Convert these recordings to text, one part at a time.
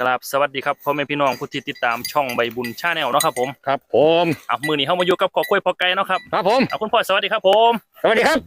กราบสวัสดีครับพ่อแม่พี่น้องผู้ที่ติดตามช่องใบบุญชาแนลเนาะครับผมครับผมเอามือนี้เข้ามาอยู่กับขอคุยพอไก่เนาะครับครับผมเอาคุณพ่อสวัสดีครับผมสวัสดีครับ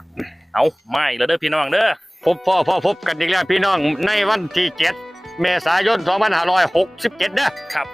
เอาไม่แล้วเด้อพี่น้องเด้อพบพ่อพ่อพบกันอีกแล้วพี่น้องในวันที่เจ็ดเมษายน2567เด้อครับ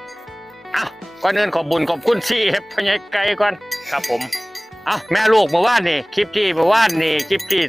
อะก่อนอื่นขอบบุญขอบคุณซีเฮฟพญายไก่ก่อนครับผมอะแม่ลูกเมื่อวานนี่คลิปที่เมื่อวานนี่คลิปที่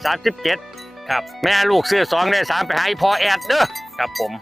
37ครับแม่ลูกซื้อสองได้สามไปให้พ่อแอดเด้อครับผม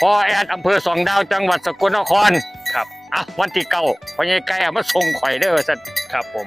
พ่อแอดอำเภอสองดาวจังหวัดสกลนครครับอะวันที่เก้าพญายไก่เอามาส่งข่อยเด้อสัตว์ครับผม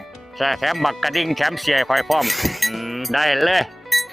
แถมบักกระดิ่งแถมเสียข่อยพร้อม อืม ได้เลย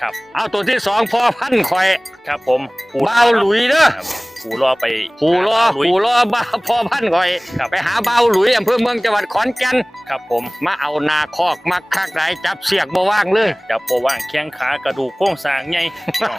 ครับ เอาตัวที่สองพ่อพันธุ์ข่อยครับผมปู่เบาวหลุยเด้อ ครับ ปู่รอไปผู้รอหลุยผู้รอบ้าพ่อพันธุ์ข่อยครับไปหาเบาวหลุยอำเภอเมืองจังหวัดขอนแก่นครับผมมาเอานาคอกมาคักไหลจับเสียกบ่ว่างเลยจับโปว่างแข้งขากระดูกโค้งสร้างใหญ่พี่น้อง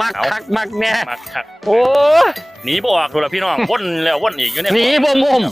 มักเอาคักมักแน่มักคักโอ้ยหนีบ่ออกถูกแล้วพี่น้องวนแล้ววนอีกอยู่เนี่ยหนีบ่มุม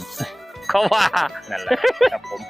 เขาว่านั่นแหละครับผม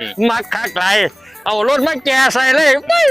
นี่มักคักไหลเอารถมาแกใส่เลยไม่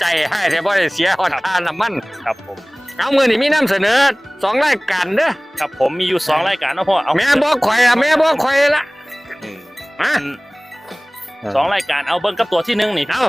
ใจให้แต่บ่ได้เสียหอดครับค่าน้ำมันครับผม เอามือนี่มีน้ำเสนอสองรายการเด้อครับผมมีอยู่สองรายการเนาะพ่อเอาแม่บอกข่อยอะแม่บอกข่อยละอืมอะสองรายการเอาเบิ้งกับตัวที่หนึ่งนี่เอา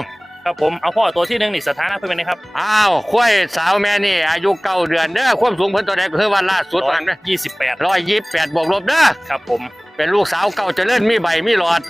ครับผมเอาพ่อตัวที่หนึ่งนี่สถานะเพื่อนเป็นไงครับอ้าวข้อยสาวแม่นี่ อายุเก้าเดือนเด้อความสูงเพิ่นตัวใดก็คือว่าล่าสุดว่าหั่นเด้อยี่สิบแปดร้อยยี่สิบแปดบวกลบเด้อครับผมเป็นลูกสาวเก่าเจริญมีใบมีหลอด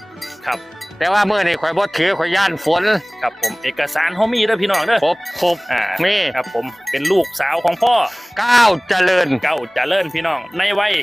ครับ แต่ว่าเมื่อนี่ข่อยบ่ถือข่อยย่านฝน ครับผมเอกสารเขามีเด้อพี่น้องเด้อครบครบอ่ามีครับผมเป็นลูกสาวของพ่อเก้าเจริญเก้าเจริญพี่น้องในวัย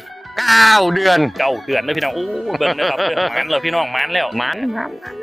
เก้าเดือนเก้าเดือนเด้อพี่น้องโอ้เบิ้งนะครับเบิ้งมันเลยพี่น้องมันแล้วมัน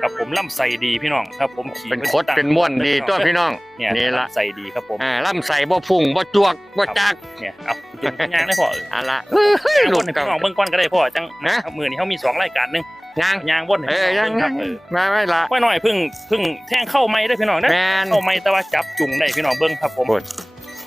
ครับผมล่ำใส่ดีพี่น้องครับผมขี่เป็นคดเป็นม่วนดีตัวพี่น้องเนี่ยนี่ละล่ำใส่ดีครับผมอ่าล่ำใส่บ่พุ่งบ่จวกบ่จักเนี่ยเอาจุดยางได้พ่อเอออะละเฮ้ยยางลูวกนให้เก่าพี่น้องเบิ้งก้อนก็ได้พ่อจังนะเอามือนี่เขามีสองรายการหนึง ยังยางวนให้เอ้ยพี่ยัน้องงเบิ่งครับเออมาไม่ละ ว่าหน่อยเพึ่งเพึ่งแท่งเข้าไม้ได้อพี่น้องเด้อแมน เข้าไม้แต่ว่าจับจุงได้พี่น้องเบิ้งครับผม โอ้ย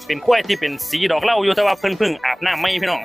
เป็นกล้วยที่เป็นสีดอกเหล้าอยู่แต่ว่าเพิ่นเพึ่งอาบน้ำไม่พี่น้อง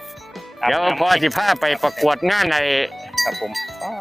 อาบเดี๋ยวน้ำพอสิพาไปประกวดงานในครับผม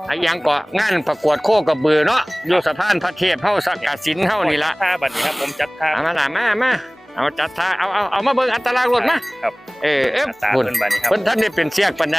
ไอ้หยังก็งานประกวดโคกระบือเนาะอยู่สะพานพระเทพเฮาสักกสินเฮานี่ละท่าบัดนี้ครับผมจัดท่า เอามาล่ะมามาเอาจัดท่าเอาเอาเอามาเบิ่งอัตลักษณ์รถมาครับ เออเอ๊ะตาพุ่นเพิ่นบัดนี้ครับเพิ่นท่านได้เป็นเสียกปานใด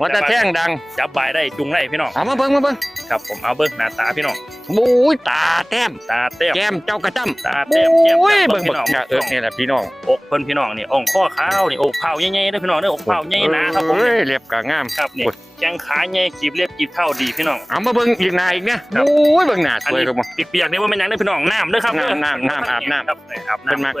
ว่าแต่แท่งดังจับบายได้จุงได้พี่น้องเอามาเบิ่งมาเบิ่งครับผมเอาเบิ้งหน้าตาพี่น้องบู๊ยตาแต้มตาเต้มแก้มเจ้ากระจ้ำตาเต้มแก้มโอ้ยจ้ำเบิ่งพี่เบิ่งน้องเนี่ยเออนี่แหละพี่น้องอกเพิ่นพี่น้องนี่อ่องข้อขาวนี่อกเผาใหญ่ๆเด้อพี่น้องเด้ออกเผาใหญ่หนะครับผมเอ้ยเรียบกะงามครับนี่โอ้ยแข้งขาใหญ่กีบเรียบกีบเท่าดีพี่น้องเอามาเบิ่งอีกหน้าอีกเนี่ยครับโอ้ยเบิ่งหน้าสอันวยนี้ลงมาเปียกๆนี่ว่าเป็นหยังเด้อพี่น้องน้ำเด้อครับน้ำน้ำน้ำอาบน้ำครับนี่อาบเพิ่นน้ำมาเพิ่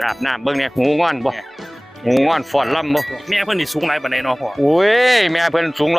นกราบหน้าเบิ่งเนี่ยหูงอนบ่เนี่ย หูงอนฟ้อนล่ำบ่แม่เพิ่นนี่สูงหลายปานใดเนาะพ่อโอ้ยแม่เพิ่นสูง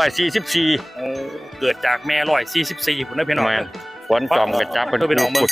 144โอ้เกิดจากแม่ร้อยสี่สิบสี่พุ่นเด้อพี่น้องแม่นขวัญจอมกระจับเพิ่นพี่น้องเบิ่ง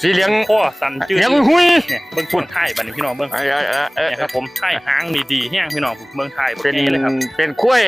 สีเหลืองพ่อสันจืดเหลืองหุยเนี่ยเบิ่งช่วงท้ายบัดนี้พี่น้องเบิ่งเอ้ยเอ้ยเอ้ยเอ้ยเนี่ยครับผมท้ายหางนี่ดีแฮงพี่น้องเบิ่งท้ายบ่เป็นดีเลยครับเป็นกล้วย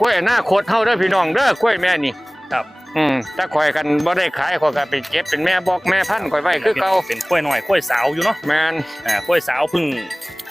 กล้วยหน้าโคตรเฮาเด้อพี่น้องเด้อกล้วยแม่นี่ครับอืมถ้าข่อยกันบ่ได้ขายข่อยก็ไปเก็บเป็นแม่บอกแม่พันธุ์ข่อยไว้คือเก่าเป็นกล้วยน้อยกล้วยสาวอยู่เนาะแม่นอ่ากล้วยสาวเพึ่ง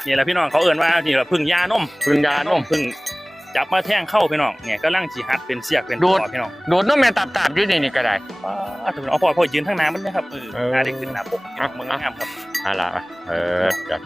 นี่แหละพี่น้องเขาเอิ้นว่านี่แหละพึ่งยานมพึ่งยานมเพึ่งจับมาแท่งเข้าพี่น้องเนี่ยกำลังสิหัดเป็นเสียกเป็นดูดต่อพี่น้องโดดน้ำแม่ตับๆอยู่นี่นี่ก็ได้อ้าวถึงเอาพ่อพ่อยืนทั้งน้ำมันนะครับเออเออหน้าเด็กขึ้นหน้าปกอะมึงงามครับอะล่ะเออจัด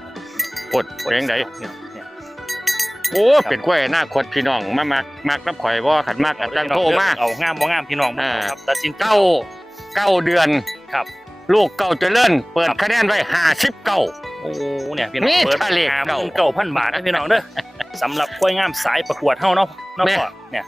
ปดเพลงใดเนี่ยเนี่ยโอ้เป็นกล้วยหน้าโคตรพี่น้องมามักมักกับข่อยบ่ขันมักอาจารย์โทรมาเอางามบ่งามพี่น้องบ่อ่าเอาครับตัดสินใจเก้าเก้าเดือนครับ ลูกเก้าเจริญเปิดครับคะแนนไว้ห้าสิบเก้า โอ้เนี่ยพี่น้องนี่เปิดทะเลหาเก่าหมื่นเก้าพันบาทนะพี่น้องเด้อสำหรับกล้วยงามสายประกวดเฮาเนาะเนาะแม่พ่อเนี่ย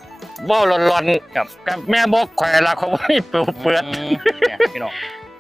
บ่หลอนครับๆกับแม่บอกข่อยละเขาไม่เปิดเปิดอืมเนี่ยพี่น้อง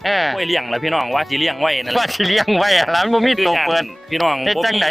เออกล้วยเลี้ยงแล้วพี่น้องว่าสิเลี้ยงไว้นั่นแหว่าละสิเลี้ยงไว้อะแล้วมันบ่มีตัวเปิดพี่น้องเฮ็ดจังได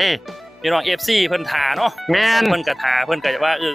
พี่น้อง FC เพิ่นทาเนาะแม่นเพิ่นก็ทาเพิ่นก็ว่าเออ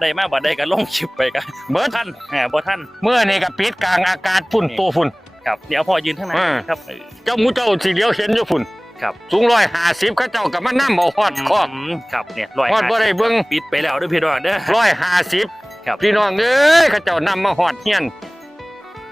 ได้มาบ่ได้ก็ลงคลิปไปกันเบิดท่านแหมบ่ท่านเมื่อนี่ก็ปิดกลางอากาศฝุ่นตัวฝุ่นครับเดี๋ยวพ่อยืนข้างหน้าอ่าครับเออเจ้าหมูเจ้าสีเลี้ยวเห็นอยู่ฝุ่น ครับสูงร้อยห้าสิบเขาเจ้ากับมานั่เอาฮอดคอกมครับเนี่ยร้อยฮอดบ่ได้เบิ่งปิดไปแล้วเด้อพี่น้องเด้อร้อยห้าสิบครับพี่น้องเอ้ยเขาเจ้านำมาฮอดเฮียน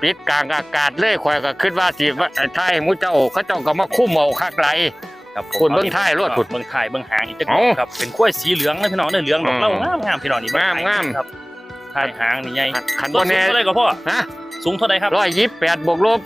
ปิดกลางอากาศเลยข่อยก็คิดว่าสิว่าไอ้ท้ายหมูเจ้าเขาเจ้าก็มาคุ้มเอาคักไหลครับผมคุณเบิ่งท้ายรถคุณเบิ่งท้ายเบิ่งหางอีกจักเอ้าครับเป็นกล้วยสีเหลืองนะพี่น้องเด้อเหลืองดอกเหล้าอืมงามงามพี่น้องนี่เบิ่งามท้ยงามครับท้ายหางนี่ใหญ่ขันต้บ่นสูแน่งเท่าไหร่ก็พ่อฮะสูงเท่าไหร่ครับ ร้อยยี่สิบแปดบวกลบ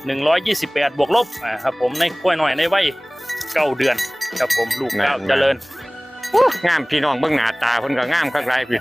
128 บวกลบอ่าครับผมในกล้วยน้อยในวัย เก้าเดือนครับผมลูกเก้าเจริญอู้งามพี่น้องเบิ่งหน้าตาเพิ่นก็งามคักไหลพี่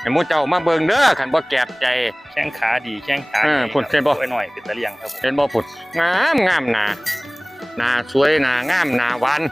ให้หมูเจ้ามาเบิ่งเด้อคันบ่แก็บใจ แข้งขาดีแข้งขาเออดีพุ่นเห็นบ่ไว้หน่อยเป็นตะเลียงครับผม เป็นบ่ผุดงามงามหนาหนาสวยหนางามหนาหวาน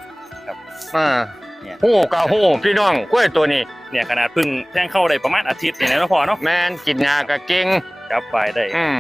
ครับเออเนี่ยฮู้ก็ฮู้พี่น้องกล้วยตัวนี้เนี่ยขนาดเพิ่งแท่งเข้าได้ประมาณอาทิตย์เนี่ยนะเนาะพ่อเนาะแม่นกินยาก็เก่งจับไปได้ อืม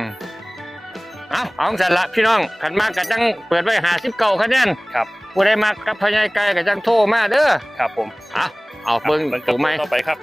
เอาเอาจันละพี่น้องขันมากก็จังเปิดไว้59คะแนนครับผู้ใดมักกับพญายไก่ก็จังโทรมาเด้อครับผมเอาเอาเบิ่งครับถูกไหมต่อไปครับ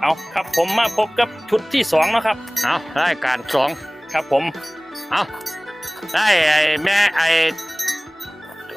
เอาครับผมมาพบกับชุดที่สองเนาะครับเอารายการสองครับผมเอาได้ไอ้แม่ไอ้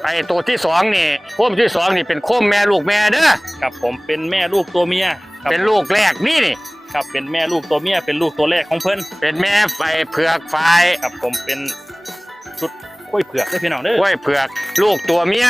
ไอ้ตัวที่สองนี่โคมที่สองนี่เป็นโคมแม่ลูกแม่เด้อครับผมเป็นแม่ลูกตัวเมียครับเป็นลูกแรกนี่นี่ ครับเป็นแม่ลูกตัวเมียเป็นลูกตัวแรกของเพิ่นเป็นแม่ไฟเผือกไฟครับผมเป็นชุดกล้วยเผือกด้วยพี่น้องเด้อกล้วยเผือก ลูกตัวเมีย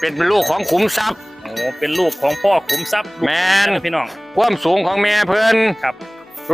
เป็นลูกของขุมทรัพย์ โอ้เป็นลูกของพ่อขุมทรัพย์แม่นพี่น้อง ความสูงของแม่เพิ่นครับ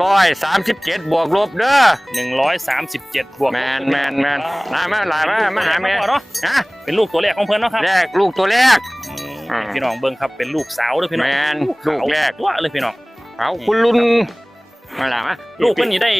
ร้อยสามสิบเจ็ดบวกลบเด้อหนึ่งร้อยสามสิบเจ็ดบวกแมนแมนแมนมามาหลายมามาหาแม่เนาะฮะเป็นลูกตัวแรกของเพิ่นเนาะครับแรกลูกตัวแรก อืมอ่าพี่น้องเบิ่งครับเป็นลูกสาวด้วยพี่น้องแมนลูกแรก ตัวเลยพี่น้อง เอาคุณลุนมาหลามาลูกเพิ่นนี่ได้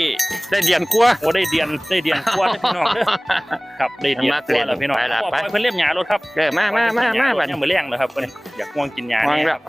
ได้เดียนกลัวโอ้ได้เดียนได้เดียนกว่าเด้อพี่น้องเด้อครับได้เดียนมากว่าแล้วพี่น้องไปละพ่อไปปล่อยเพิ่นเล่มหญ้ารถครับเด้อมามามามาบัดยังมือเลี้ยงเลยครับเพิ่นอยากง่วงกินยาวังเนี่ยแล้ควรับ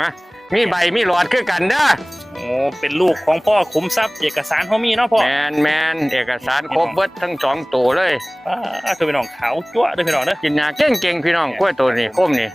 มามีใบมีหลอดคือกันเด้อโอ้เป็นลูกของพ่อขุมทรัพย์เอกสารเขามีเนาะพ่อแมนแมนเอกสารครบเบิดทั้งสองตัวเลยอ่าคือพี่น้องขาวจั่วเด้อพี่น้องเด้อกินยาเก่งเก่งๆพี่น้องกล้วยตัวนี้โคมนี่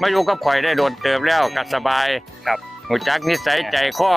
มาอยู่กับข่อยได้โดนเติบแล้วกัสบายครับ หูจักนิสัยใจคอ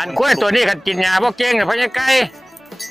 อันกล้วยตัวนี้กันกินยาบ่เก่งเนี่ยเพราะยังไก่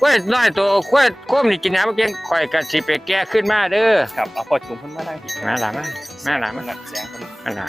กล้วยน้อยตัวกล้วยโคมนี่กินยาบ่เก่งข่อยก็สิไปแก้ขึ้นมาเด้อครับเอาพ่อจุ่มเพิ่นมาได้พี่มาหล่ะมามาหล่ะมานักแสงเพิ่นอันน่ะ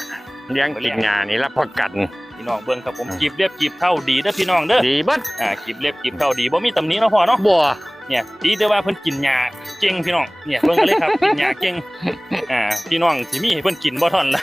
เลี้ยงกินยานี่รับประกันพี่น้องเบิ่งครับผมกีบเรียบกีบเท่าดีเด้อพี่น้องเด้อดีเบัดอ่ากีบเรียบกีบเท่าดีบ่มีตำหนิเนาะพ่อเนาะบ่ เนี่ยดีแต่ว่าเพิ่นกินยาเก่งพี่น้องเนี่ยเบิ่งกันเลยครับกินยาเก่งอ่าพี่น้องสิมีให้เพิ่นกินบ่ทันละ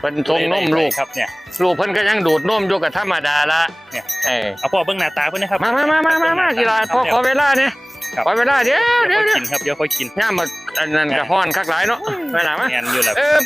เพิ่นทรงนมลูกครับเนี่ยลูกเพิ่นก็ยังดูดนมอยู่กับธรรมดาละเนี่ยเออเอาพ่อเบิ่งหน้าตาเพิ่นนะครับมามามามามามากีฬาพอขอเวลาเนี่ยครับขอเวลาเดี๋ยวเดี๋เดี๋ยยววค่อยเดี๋ยวกินครับเดี๋ยวค่อยกินย่ามมาอันนั้นก็ฮ้อนคักหลายเนาะเวลามาแม่นอยู่แหละเออ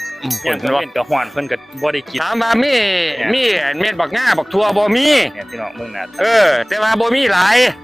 เนี่ยเพิ่นเพิ่นว่าเล่นกับฮวนเพิ่นก็บ่ได้กินถามว่ามีเนี่ยมีเม็ดบักง่าบักทั่วบ่มีเนี่ยพี่น้องเบิ่งหน้าตาเออแต่ว่าบ่มีหลายม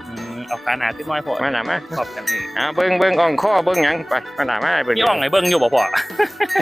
เอาขาหนาติดน้อยพอมาหนามาขอบกันเองอ่าเบิ่งเบิ่งอ่องข้อเบิ่งหยังไปมาหนามาเบิ่งมีอ่องให้เบิ่งอยู่บ่พ่อ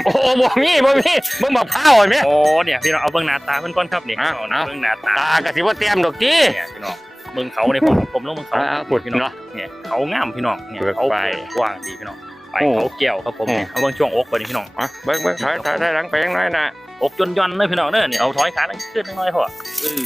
โอ้บ่มีบ่มีเบิ่งบักพร้าวเห็นไหมโอ้เนี่ยพี่น้องเอาเบิ่งหน้าตาเพิ่นก่อนครับนี่เอาเอาเบิ่งหน้าตาตาก็สิบ่เตรียมดอกติเนี่ยพี่น้องเบิ่งเขาเนี่ยผมผมลงเบิ่งเขาขุดพี่น้องเนี่ยเขางามพี่น้องเนี่ยเขาไฟกว้างดีพี่น้องไปเขาแก้วครับผมเนี่ยเอาเบิ่งช่วงอกก่อนนี่พี่น้องอะเบิ่งเบิ่งถอยถอยถอยหลังไปยังน้อยนะอกย่นย่อนเลยพี่น้องเนี่ยเอาถอยขาขึ้นน้อยพ่อ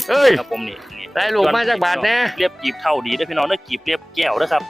เอ้ยครับผมนี่ ได้ลูกมาจากบาทแน่เรียบกีบเท่าดีเด้อพี่น้องเด้อกีบเรียบแก้วเด้อครับ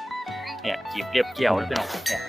เนี่ยกีบเรียบแก้วเด้อพี่น้องเนี่ย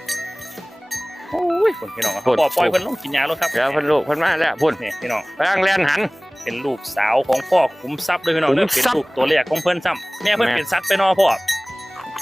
โอ้ยคนพี่น้องครับพุ่นปล่อยปล่อยเพิ่นลงกินยาแล้วครับเดี๋ยวเพิ่นลูกเพิ่นมาแล้วพุ่นเนี่ยพี่น้องไปทางแลนหันเป็นลูกสาวของพ่อขุมทรัพย์เด้อพี่น้องเด้อขุเป็นมทรัพย์ลูกตัวแรกของเพิ่นซ้ำแม่เพิ่นแม่เป็นสัตว์ไปเนอพ่อ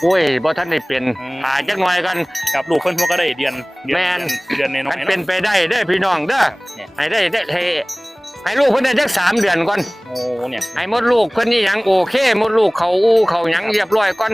โอ้ยบ่ทันได้เป็นอืมถ่ายจักหน่อยกันกับลูกเพิ่นพวกก็ได้เดือนเดือแม่นเดือนในน้อมันยๆเป็นเนาะไปได้เด้อพี่น้องเด้อเนี่ยให้ได้ได้ให้ ให้ลูกเพิ่นได้จักสามเดือนก่อนโอ้เนี่ยให้หมดลูกเพิ่นนี่หยังโอเคหมดลูกเขาอู้เขาหยังเรียบร้อยก่อน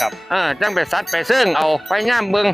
ครับเออจังไปซัดไปเซิ่งเอาไปย่ามเบิ่ง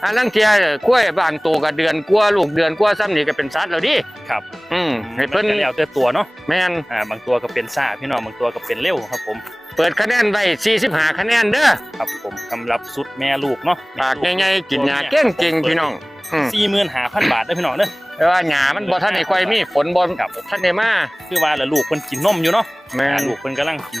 อันลังเทียกล้วยบางตัวก็เดือนกว่าลูกเดือนกว่าซ้ำนี่ก็เป็นสัตว์แล้วดิครับ อืมให้เพิ่นมัก็แล้วแต่ตัวเนาะแม่นอ่าบางตัวก็เป็นซ่าพี่น้องบางตัวก็เป็นเร็วครับผม เปิดคะแนนไว้45คะแนนเด้อครับผมสำหรับสุดแม่ลูกเนาะปากง่ายๆกินยาเก่งๆพี่น้อง อืม สี่หมื่นห้าพันบาทได้อพี่น้องเด้อแต่ว่าหญ้ามันบ่ทันได้ค่อยมีฝนบ่ครับ ทันได้มาคือว่าแล้วลูกเพิ่นกินนมอยู่เนาะแม่อ่านลูกเพิ่นกำลังกิน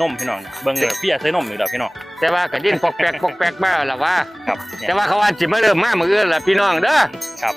นมพี่น้องเบิ่งเลยเฟียใส่นมอยู่แล้วพี่น้อง แต่ว่าก็ดิ้นปอกแปกปอกแปกมาแล้วล่ะว่า ครับเนี่ย แต่ว่าเขาว่าสิมาเริ่มมามื้ออื่นล่ะพี่น้องเด้อครับ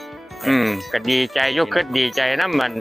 อืมก็ดีใจยกขึ้นดีใจนำมัน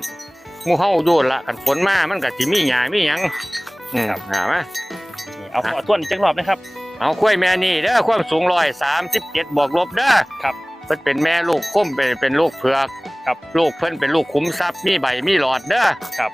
หมู่เฮาโยนละคันฝนมามันก็สิมีหญ้ามีหยังอืมครับ หามา นี่เอาเอาทวนอีกจักรอบนะครับ เอากล้วยแม่นี่เด้อความสูง137บวกลบเด้อครับ เพิ่นเป็นแม่ลูกค้มเป็นเป็นลูกเผือกครับลูกเพิ่นเป็นลูกขุมทรัพย์มีใบมีหลอดเด้อครับ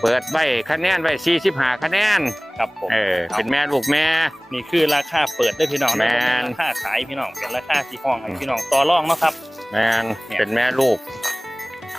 เปิดไว้คะแนนไว้45คะแนนครับผมเออเป็นแม่ลูกแม่ นี่คือราคาเปิดได้อพี่น้องแม่นราคาขายพี่น้องเป็นราคาที่ห้องให้พี่น้องต่อรองเนาะครับแม่นเนี่ยเป็นแม่ลูก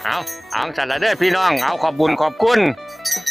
เอาเอาจัดละเด้อพี่น้องเอาขอบบุญขอบคุณ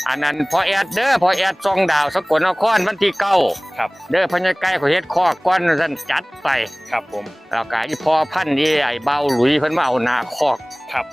อันนั้นพอแอดเด้อพอแอดซองดาวสกลนครวันที่เก้าครับ เด้อพญาไก่ขอเฮ็ดข้อก้อนสั่นจัดไปครับผมแล้วก็อีพอพันธุ์นี่ไอ้เบาหลุยเพิ่นมาเอาหน้าคอกครับ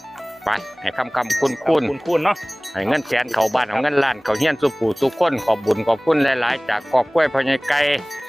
ไปให้คำคำคุณคุณคุณคุณเนาะให้เงินแสนเขาบ้านเอาเงินล้านเขาเฮียนสุผู้สุคนขอบบุญขอบคุณหลายๆ จากกอบกล้วยพ่อใหญ่ไก่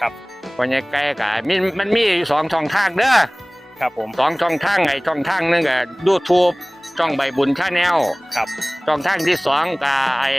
ครับพ่อใหญ่ไก่ก็มีมันมีอยู่สองช่องทางเด้อ ครับผมสองช่องทางไอ้ช่องทางหนึงก็ยูทูบช่องใบบุญชาแนลครับ ช่องทางที่สองก็ไอ้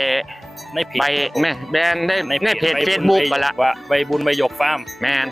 ในเพจใบแม่แบนได้ในเพจเฟซบุ๊กไปละว่าใบบุญใบหยกฟาร์มแมน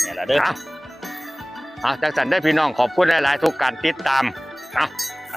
เนี่ยแหละเด้อ เอาเอาจังสันได้อพี่น้องขอบคุณหลาย ๆ ทุกการติดตาม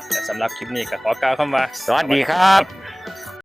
แต่สำหรับคลิปนี้ก็ขอกล่าวคำว่า สวัสดีครับ